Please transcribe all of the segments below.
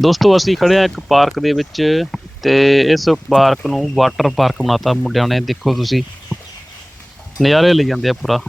ਦੋਸਤੋ, ਅਸੀਂ ਖੜੇ ਆ ਇੱਕ ਪਾਰਕ ਦੇ ਵਿੱਚ ਤੇ ਇਸ ਪਾਰਕ ਨੂੰ ਵਾਟਰ ਪਾਰਕ ਬਣਾਤਾ ਮੁੰਡਿਆਂ ਨੇ, ਦੇਖੋ ਤੁਸੀਂ। ਨਜ਼ਾਰੇ ਲਈ ਜਾਂਦੇ ਆ ਪੂਰਾ।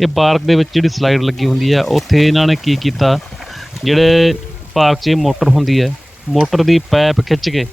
ਇਹ ਪਾਰਕ ਦੇ ਵਿੱਚ ਜਿਹੜੀ ਸਲਾਈਡ ਲੱਗੀ ਹੁੰਦੀ ਆ, ਉੱਥੇ ਇਹਨਾਂ ਨੇ ਕੀ ਕੀਤਾ, ਜਿਹੜੇ ਪਾਰਕ 'ਚ ਮੋਟਰ ਹੁੰਦੀ ਹੈ ਮੋਟਰ ਦੀ ਪਾਈਪ ਖਿੱਚ ਕੇ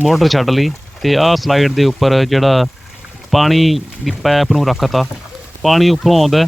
ਮੋਟਰ ਛੱਡ ਲਈ ਤੇ ਆਹ ਸਲਾਈਡ ਦੇ ਉੱਪਰ ਜਿਹੜਾ ਪਾਣੀ ਦੀ ਪਾਈਪ ਨੂੰ ਰੱਖਤਾ। ਪਾਣੀ ਉੱਪਰੋਂ ਆਉਂਦਾ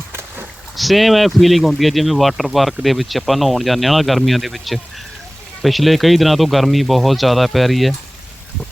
ਸੇਮ ਇਹ ਫੀਲਿੰਗ ਹੁੰਦੀ ਹੈ, ਜਿਵੇਂ ਵਾਟਰ ਪਾਰਕ ਦੇ ਵਿੱਚ ਆਪਾਂ ਨਹਾਉਣ ਜਾਂਦੇ ਆ ਨਾ ਗਰਮੀਆਂ ਦੇ ਵਿੱਚ। ਪਿਛਲੇ ਕਈ ਦਿਨਾਂ ਤੋਂ ਗਰਮੀ ਬਹੁਤ ਜ਼ਿਆਦਾ ਪੈ ਰਹੀ ਹੈ।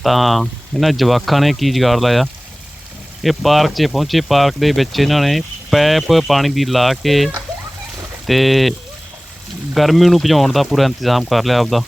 ਤਾਂ ਇਹਨਾਂ ਜਵਾਕਾਂ ਨੇ ਕੀ ਜਗਾੜ ਲਾਇਆ? ਇਹ ਪਾਰਕ 'ਚ ਪਹੁੰਚੇ ਪਾਰਕ ਦੇ ਵਿੱਚ ਇਹਨਾਂ ਨੇ ਪੈਪ ਪਾਣੀ ਦੀ ਲਾ ਕੇ ਤੇ ਗਰਮੀ ਨੂੰ ਭਜਾਉਣ ਦਾ ਪੂਰਾ ਇੰਤਜ਼ਾਮ ਕਰ ਲਿਆ ਆਪਦਾ।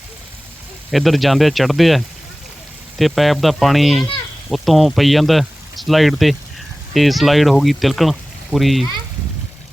ਇੱਧਰ ਜਾਂਦੇ ਚੜ੍ਹਦੇ ਆ ਤੇ ਪੈਪ ਦਾ ਪਾਣੀ ਉੱਤੋਂ ਪਈ ਜਾਂਦਾ ਸਲਾਈਡ ਤੇ। ਤੇ ਸਲਾਈਡ ਹੋ ਗਈ ਤਿਲਕਣ ਪੂਰੀ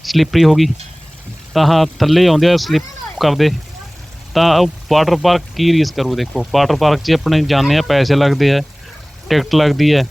ਸਲਿੱਪਰੀ ਹੋ ਗਈ। ਤਾਂ ਹਾਂ, ਥੱਲੇ ਆਉਂਦੇ ਆ ਸਲਿੱਪ ਕਰਦੇ। ਤਾਂ ਉਹ ਵਾਟਰ ਪਾਰਕ ਕੀ ਰੀਸ ਕਰੂ ਦੇਖੋ। ਵਾਟਰ ਪਾਰਕ 'ਚ ਆਪਣੇ ਜਾਂਦੇ ਆ, ਪੈਸੇ ਲੱਗਦੇ ਆ, ਟਿਕਟ ਲੱਗਦੀ ਹੈ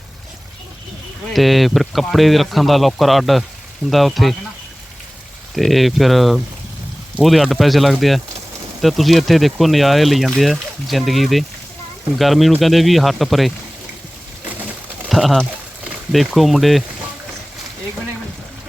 ਤੇ ਫਿਰ ਕੱਪੜੇ ਦੇ ਰੱਖਣ ਦਾ ਲੋਕਰ ਅੱਡ ਹੁੰਦਾ ਉੱਥੇ। ਤੇ ਫਿਰ ਉਹਦੇ ਅੱਡ ਪੈਸੇ ਲੱਗਦੇ ਆ। ਤੇ ਤੁਸੀਂ ਇੱਥੇ ਦੇਖੋ, ਨਜ਼ਾਰੇ ਲਈ ਜਾਂਦੇ ਆ ਜ਼ਿੰਦਗੀ ਦੇ। ਗਰਮੀ ਨੂੰ ਕਹਿੰਦੇ ਵੀ ਹੱਟ ਪਰੇ। ਤਾਂ ਦੇਖੋ ਮੁੰਡੇ।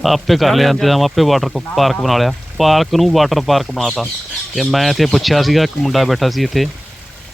ਆਪੇ ਕਰ ਲਿਆ ਇੰਤਜ਼ਾਮ ਆਪੇ ਵਾਟਰ ਪਾਰਕ ਬਣਾ ਲਿਆ। ਪਾਰਕ ਨੂੰ ਵਾਟਰ ਪਾਰਕ ਬਣਾਤਾ। ਤੇ ਮੈਂ ਇੱਥੇ ਪੁੱਛਿਆ ਸੀਗਾ ਇੱਕ ਮੁੰਡਾ ਬੈਠਾ ਸੀ ਇੱਥੇ।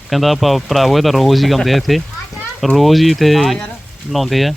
ਕਹਿੰਦਾ ਭਾ- ਭਰਾਵੋ ਇਹ ਤਾਂ ਰੋਜ਼ ਹੀ ਗਾਉਂਦੇ ਆ ਇੱਥੇ। ਰੋਜ਼ ਹੀ ਇੱਥੇ ਨਹਾਉਂਦੇ ਆ।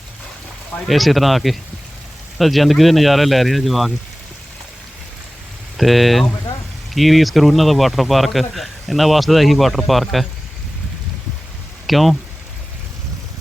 ਇਸੇ ਤਰ੍ਹਾਂ ਆ ਕੇ। ਤਾਂ ਜ਼ਿੰਦਗੀ ਦੇ ਨਜ਼ਾਰੇ ਲੈ ਰਹੇ ਆ ਜਵਾਕ। ਤੇ ਕੀ ਰੀਸ ਕਰੂ ਇਹਨਾਂ ਦਾ ਵਾਟਰ ਪਾਰਕ ਇਹਨਾਂ ਵਾਸਤੇ ਤਾਂ ਇਹੀ ਵਾਟਰ ਪਾਰਕ ਹੈ। ਕਿਉਂ?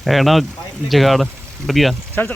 ਹੈ ਨਾ ਜਗਾੜ। ਵਧੀਆ। ਚੱਲ ਚੱਲ।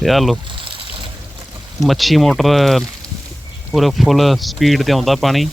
ਤੇ ਆ ਲੋ ਮੱਛੀ ਮੋਟਰ ਪੂਰੇ ਫੁੱਲ ਸਪੀਡ ਤੇ ਆਉਂਦਾ ਪਾਣੀ।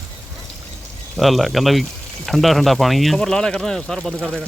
ਆ ਲੈ ਕਹਿੰਦਾ ਵੀ ਠੰਡਾ ਠੰਡਾ ਪਾਣੀ ਹੈ ਕਵਰ ਲਾ ਲਿਆ ਕਰਨਾ ਸਾਰਾ ਬੰਦ ਕਰ ਦੇਗਾ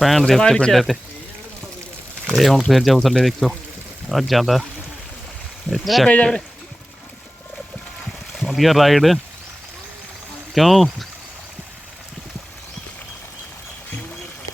ਪੈਣ ਦੇ ਉੱਤੇ ਪਿੰਡੇ ਤੇ। ਇਹ ਹੁਣ ਫੇਰ ਜਾਊ ਥੱਲੇ ਦੇਖਿਓ। ਆ ਜਾਂਦਾ। ਇਹ ਮੇਰਾ ਪੇਜ ਆ ਚੱਕ ਵੀਰੇ। ਵਧੀਆ ਰਾਈਡ ਕਿਉਂ?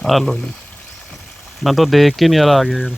ਆ ਲੋ ਜੀ। ਮੈਂ ਤਾਂ ਦੇਖ ਕੇ ਨਜ਼ਾਰਾ ਆ ਗਿਆ ਯਾਰ।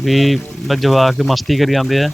ਵੀ ਮੈਂ ਜਵਾਕ ਮਸਤੀ ਕਰੀ ਜਾਂਦੇ ਆ।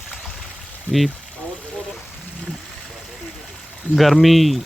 ਵੀ ਗਰਮੀ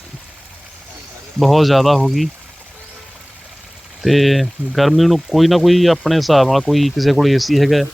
ਬਹੁਤ ਜ਼ਿਆਦਾ ਹੋ ਗਈ। ਤੇ ਗਰਮੀ ਨੂੰ ਕੋਈ ਨਾ ਕੋਈ ਆਪਣੇ ਹਿਸਾਬ ਨਾਲ ਕੋਈ ਕਿਸੇ ਕੋਲ ਏਸੀ ਹੈਗਾ,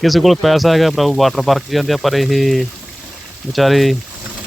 ਕਿਸੇ ਕੋਲ ਪੈਸਾ ਹੈਗਾ, ਪਰ ਉਹ ਵਾਟਰ ਪਾਰਕ ਜਾਂਦੇ ਆ, ਪਰ ਇਹ ਵਿਚਾਰੇ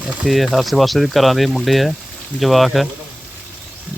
ਇੱਥੇ ਆਸੇ ਪਾਸੇ ਦੇ ਘਰਾਂ ਦੇ ਮੁੰਡੇ ਆ, ਜਵਾਕ ਹੈ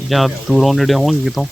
ਜਾਂ ਦੂਰੋਂ ਨੇੜੇ ਹੋਣਗੇ ਕਿਤੋਂ।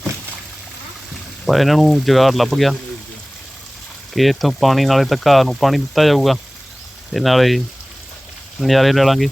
ਪਰ ਇਹਨਾਂ ਨੂੰ ਜੁਗਾੜ ਲੱਭ ਗਿਆ। ਕਿ ਇੱਥੋਂ ਪਾਣੀ ਨਾਲੇ ਤਾਂ ਘਾਹ ਨੂੰ ਪਾਣੀ ਦਿੱਤਾ ਜਾਊਗਾ ਤੇ ਨਾਲੇ ਨਜ਼ਾਰੇ ਲੈ ਲਾਂਗੇ।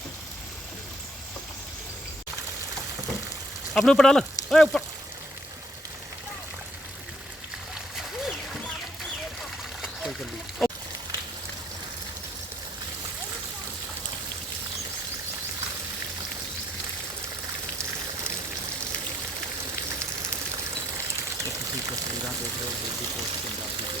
ਤੁਸੀਂ ਤਸਵੀਰਾਂ ਦੇਖ ਰਹੇ ਹੋ ਦਿੱਲੀ ਪੋਸਟ ਪੰਜਾਬੀ ਦੇ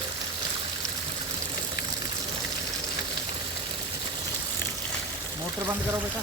ਮੋਟਰ ਬੰਦ ਕਰੋ ਬੇਟਾ।